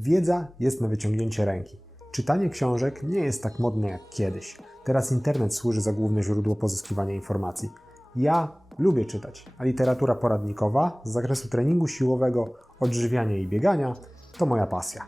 Wiedza jest na wyciągnięcie ręki. Czytanie książek nie jest tak modne jak kiedyś. Teraz internet służy za główne źródło pozyskiwania informacji. Ja lubię czytać, a literatura poradnikowa z zakresu treningu siłowego, odżywiania i biegania to moja pasja.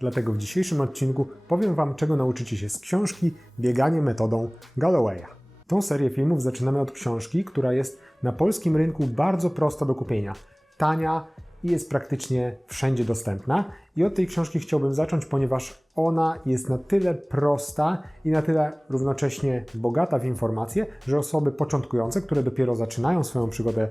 Dlatego w dzisiejszym odcinku powiem Wam, czego nauczycie się z książki Bieganie metodą Gallowaya. Tą serię filmów zaczynamy od książki, która jest na polskim rynku bardzo prosta do kupienia, tania i jest praktycznie wszędzie dostępna. I od tej książki chciałbym zacząć, ponieważ ona jest na tyle prosta i na tyle równocześnie bogata w informacje, że osoby początkujące, które dopiero zaczynają swoją przygodę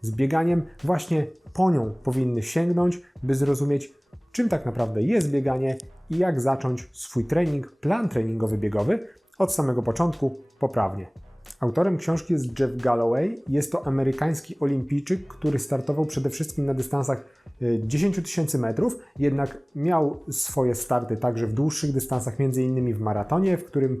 z bieganiem, właśnie po nią powinny sięgnąć, by zrozumieć, czym tak naprawdę jest bieganie i jak zacząć swój trening, plan treningowy biegowy od samego początku poprawnie. Autorem książki jest Jeff Galloway. Jest to amerykański olimpijczyk, który startował przede wszystkim na dystansach y, 10 tysięcy metrów, jednak miał swoje starty także w dłuższych dystansach, innymi w maratonie, w którym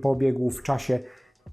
pobiegł w czasie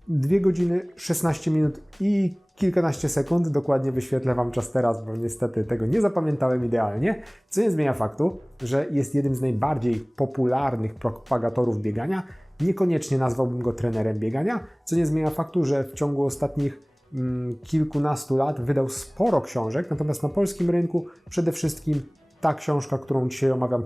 2 godziny 16 minut i kilkanaście sekund. Dokładnie wyświetlę Wam czas teraz, bo niestety tego nie zapamiętałem idealnie, co nie zmienia faktu, że jest jednym z najbardziej popularnych propagatorów biegania. Niekoniecznie nazwałbym go trenerem biegania, co nie zmienia faktu, że w ciągu ostatnich mm, kilkunastu lat wydał sporo książek, natomiast na polskim rynku przede wszystkim ta książka, którą dzisiaj omawiam,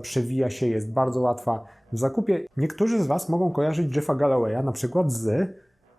przewija się, jest bardzo łatwa w zakupie. Niektórzy z Was mogą kojarzyć Jeffa Gallowaya na przykład z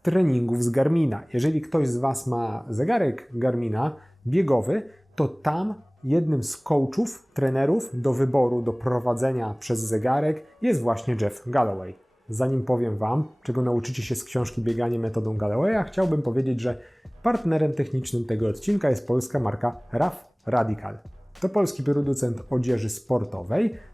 treningów z Garmina. Jeżeli ktoś z Was ma zegarek Garmina biegowy, to tam jednym z coachów, trenerów do wyboru, do prowadzenia przez zegarek jest właśnie Jeff Galloway. Zanim powiem Wam, czego nauczycie się z książki Bieganie metodą Gallowaya, chciałbym powiedzieć, że partnerem technicznym tego odcinka jest polska marka RAF Radical. To polski producent odzieży sportowej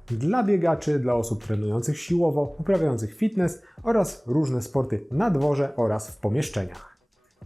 dla biegaczy, dla osób trenujących siłowo, uprawiających fitness oraz różne sporty na dworze oraz w pomieszczeniach.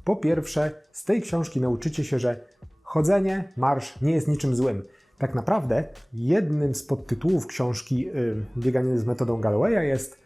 Po pierwsze, z tej książki nauczycie się, że chodzenie, marsz nie jest niczym złym. Tak naprawdę jednym z podtytułów książki yy, Bieganie z metodą Gallowaya jest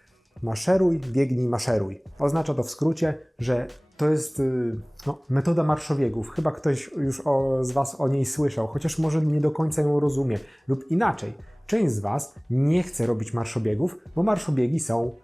Maszeruj, biegnij, maszeruj. Oznacza to w skrócie, że to jest yy, no, metoda marszobiegów. Chyba ktoś już o, z Was o niej słyszał, chociaż może nie do końca ją rozumie. Lub inaczej, część z Was nie chce robić marszobiegów, bo marszobiegi są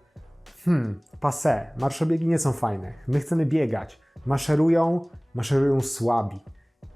hmm, passé. Marszobiegi nie są fajne. My chcemy biegać. Maszerują, maszerują słabi.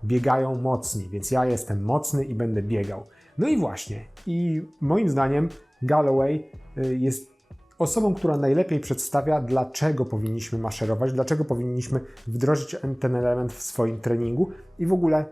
Biegają mocni, więc ja jestem mocny i będę biegał. No i właśnie. I moim zdaniem Galloway y, jest osobą, która najlepiej przedstawia, dlaczego powinniśmy maszerować, dlaczego powinniśmy wdrożyć ten element w swoim treningu i w ogóle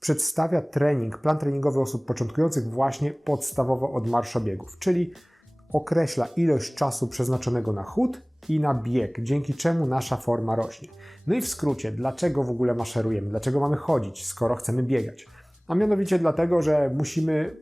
przedstawia trening, plan treningowy osób początkujących właśnie podstawowo od marszobiegów, czyli określa ilość czasu przeznaczonego na chód i na bieg, dzięki czemu nasza forma rośnie. No i w skrócie, dlaczego w ogóle maszerujemy, dlaczego mamy chodzić, skoro chcemy biegać? A mianowicie dlatego, że musimy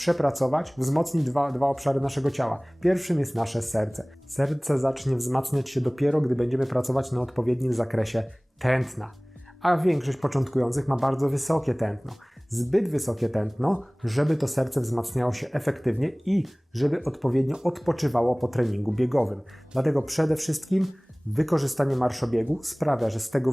przepracować, wzmocnić dwa, dwa obszary naszego ciała. Pierwszym jest nasze serce. Serce zacznie wzmacniać się dopiero, gdy będziemy pracować na odpowiednim zakresie tętna. A większość początkujących ma bardzo wysokie tętno. Zbyt wysokie tętno, żeby to serce wzmacniało się efektywnie i żeby odpowiednio odpoczywało po treningu biegowym. Dlatego przede wszystkim wykorzystanie marszobiegu sprawia, że z tego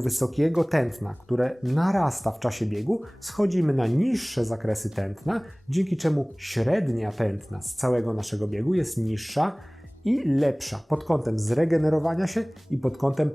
wysokiego tętna, które narasta w czasie biegu, schodzimy na niższe zakresy tętna, dzięki czemu średnia tętna z całego naszego biegu jest niższa i lepsza pod kątem zregenerowania się i pod kątem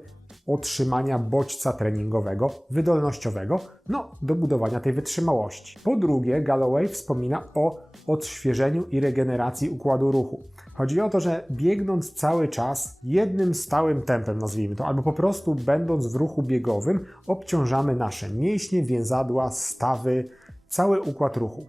otrzymania bodźca treningowego, wydolnościowego, no do budowania tej wytrzymałości. Po drugie, Galloway wspomina o odświeżeniu i regeneracji układu ruchu. Chodzi o to, że biegnąc cały czas jednym stałym tempem, nazwijmy to, albo po prostu będąc w ruchu biegowym, obciążamy nasze mięśnie, więzadła, stawy, cały układ ruchu.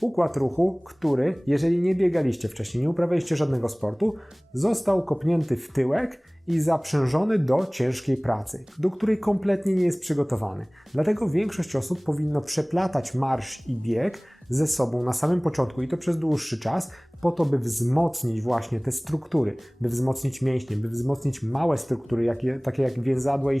Układ ruchu, który, jeżeli nie biegaliście wcześniej, nie uprawialiście żadnego sportu, został kopnięty w tyłek i zaprzężony do ciężkiej pracy, do której kompletnie nie jest przygotowany. Dlatego większość osób powinno przeplatać marsz i bieg ze sobą na samym początku i to przez dłuższy czas, po to, by wzmocnić właśnie te struktury, by wzmocnić mięśnie, by wzmocnić małe struktury, jakie, takie jak więzadła i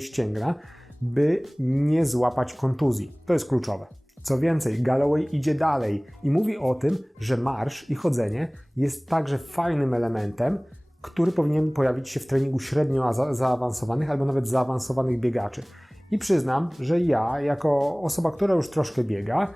ścięgna, by nie złapać kontuzji. To jest kluczowe. Co więcej, Galloway idzie dalej i mówi o tym, że marsz i chodzenie jest także fajnym elementem, który powinien pojawić się w treningu średnio za zaawansowanych albo nawet zaawansowanych biegaczy. I przyznam, że ja, jako osoba, która już troszkę biega,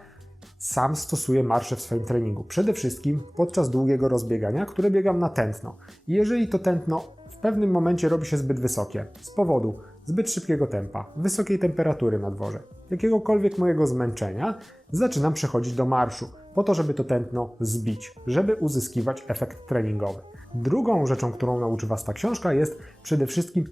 sam stosuję marsze w swoim treningu. Przede wszystkim podczas długiego rozbiegania, które biegam na tętno. I jeżeli to tętno w pewnym momencie robi się zbyt wysokie z powodu zbyt szybkiego tempa, wysokiej temperatury na dworze, jakiegokolwiek mojego zmęczenia, zaczynam przechodzić do marszu, po to, żeby to tętno zbić, żeby uzyskiwać efekt treningowy. Drugą rzeczą, którą nauczy Was ta książka, jest przede wszystkim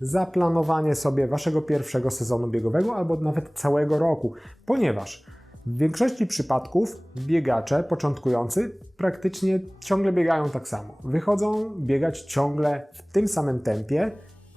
zaplanowanie sobie Waszego pierwszego sezonu biegowego albo nawet całego roku, ponieważ w większości przypadków biegacze początkujący praktycznie ciągle biegają tak samo. Wychodzą biegać ciągle w tym samym tempie,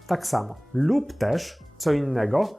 tak samo. Lub też, co innego,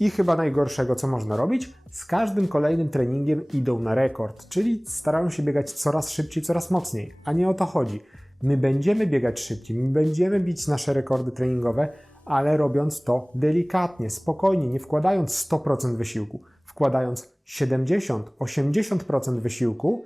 i chyba najgorszego, co można robić, z każdym kolejnym treningiem idą na rekord, czyli starają się biegać coraz szybciej, coraz mocniej, a nie o to chodzi. My będziemy biegać szybciej, my będziemy bić nasze rekordy treningowe, ale robiąc to delikatnie, spokojnie, nie wkładając 100% wysiłku, wkładając 70-80% wysiłku,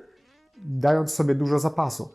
dając sobie dużo zapasu.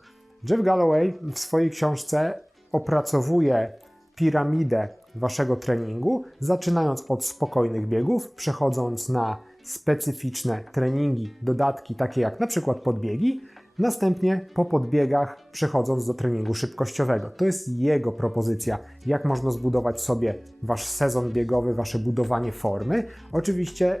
Jeff Galloway w swojej książce opracowuje piramidę waszego treningu, zaczynając od spokojnych biegów, przechodząc na specyficzne treningi, dodatki takie jak na przykład podbiegi, następnie po podbiegach przechodząc do treningu szybkościowego. To jest jego propozycja, jak można zbudować sobie wasz sezon biegowy, wasze budowanie formy. Oczywiście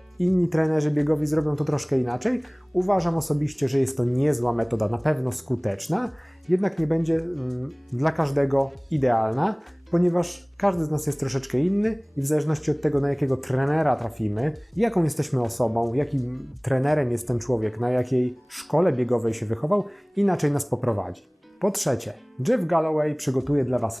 inni trenerzy biegowi zrobią to troszkę inaczej. Uważam osobiście, że jest to niezła metoda, na pewno skuteczna, jednak nie będzie mm, dla każdego idealna ponieważ każdy z nas jest troszeczkę inny i w zależności od tego, na jakiego trenera trafimy, jaką jesteśmy osobą, jakim trenerem jest ten człowiek, na jakiej szkole biegowej się wychował, inaczej nas poprowadzi. Po trzecie, Jeff Galloway przygotuje dla Was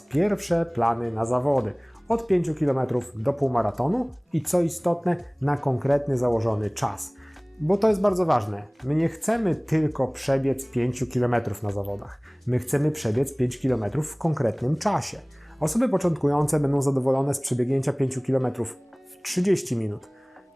pierwsze plany na zawody. Od 5 km do półmaratonu i co istotne, na konkretny założony czas. Bo to jest bardzo ważne. My nie chcemy tylko przebiec 5 km na zawodach. My chcemy przebiec 5 km w konkretnym czasie. Osoby początkujące będą zadowolone z przebiegnięcia 5 km w 30 minut,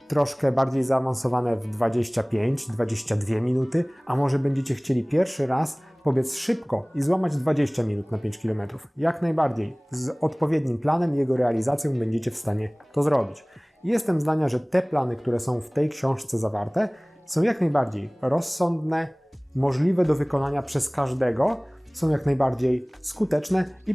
troszkę bardziej zaawansowane w 25-22 minuty, a może będziecie chcieli pierwszy raz pobiec szybko i złamać 20 minut na 5 km. Jak najbardziej, z odpowiednim planem i jego realizacją będziecie w stanie to zrobić. Jestem zdania, że te plany, które są w tej książce zawarte, są jak najbardziej rozsądne, możliwe do wykonania przez każdego, są jak najbardziej skuteczne i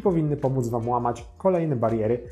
powinny pomóc Wam łamać kolejne bariery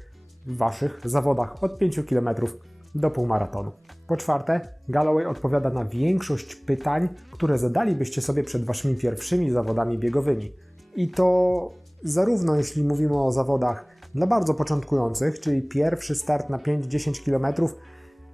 w Waszych zawodach od 5 km do półmaratonu. Po czwarte, Galloway odpowiada na większość pytań, które zadalibyście sobie przed Waszymi pierwszymi zawodami biegowymi. I to zarówno jeśli mówimy o zawodach dla bardzo początkujących, czyli pierwszy start na 5-10 km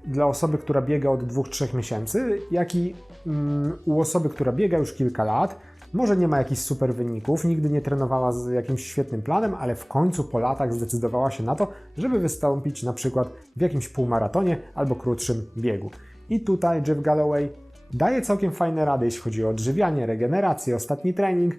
dla osoby, która biega od 2-3 miesięcy, jak i mm, u osoby, która biega już kilka lat, może nie ma jakichś super wyników, nigdy nie trenowała z jakimś świetnym planem, ale w końcu po latach zdecydowała się na to, żeby wystąpić na przykład w jakimś półmaratonie albo krótszym biegu. I tutaj Jeff Galloway daje całkiem fajne rady, jeśli chodzi o odżywianie, regenerację, ostatni trening.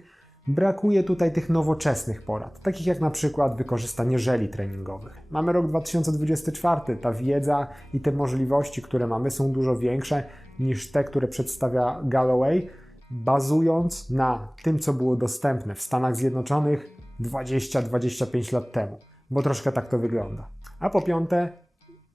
Brakuje tutaj tych nowoczesnych porad, takich jak na przykład wykorzystanie żeli treningowych. Mamy rok 2024, ta wiedza i te możliwości, które mamy, są dużo większe niż te, które przedstawia Galloway bazując na tym, co było dostępne w Stanach Zjednoczonych 20-25 lat temu, bo troszkę tak to wygląda. A po piąte,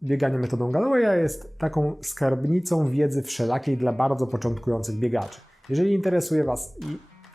bieganie metodą Gallowaya jest taką skarbnicą wiedzy wszelakiej dla bardzo początkujących biegaczy. Jeżeli interesuje Was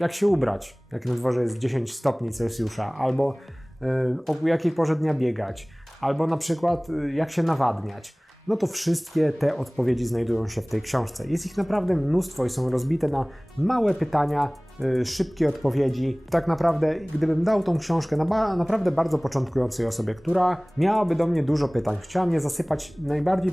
jak się ubrać, jak na dworze jest 10 stopni Celsjusza, albo yy, o jakiej porze dnia biegać, albo na przykład yy, jak się nawadniać, no to wszystkie te odpowiedzi znajdują się w tej książce. Jest ich naprawdę mnóstwo i są rozbite na małe pytania, yy, szybkie odpowiedzi. Tak naprawdę, gdybym dał tą książkę na ba naprawdę bardzo początkującej osobie, która miałaby do mnie dużo pytań, chciała mnie zasypać najbardziej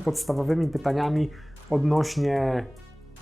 podstawowymi pytaniami odnośnie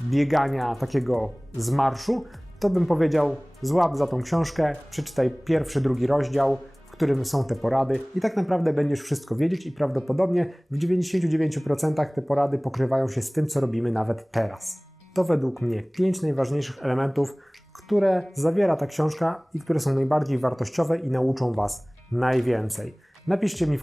biegania takiego z marszu, to bym powiedział: złap za tą książkę, przeczytaj pierwszy, drugi rozdział, którym są te porady i tak naprawdę będziesz wszystko wiedzieć i prawdopodobnie w 99% te porady pokrywają się z tym, co robimy nawet teraz. To według mnie 5 najważniejszych elementów, które zawiera ta książka i które są najbardziej wartościowe i nauczą Was najwięcej. Napiszcie mi w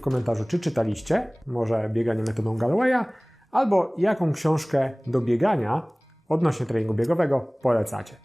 komentarzu, czy czytaliście, może bieganie metodą Gallowaya, albo jaką książkę do biegania odnośnie treningu biegowego polecacie.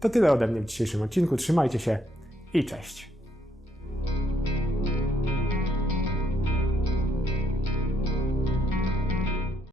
To tyle ode mnie w dzisiejszym odcinku. Trzymajcie się i cześć.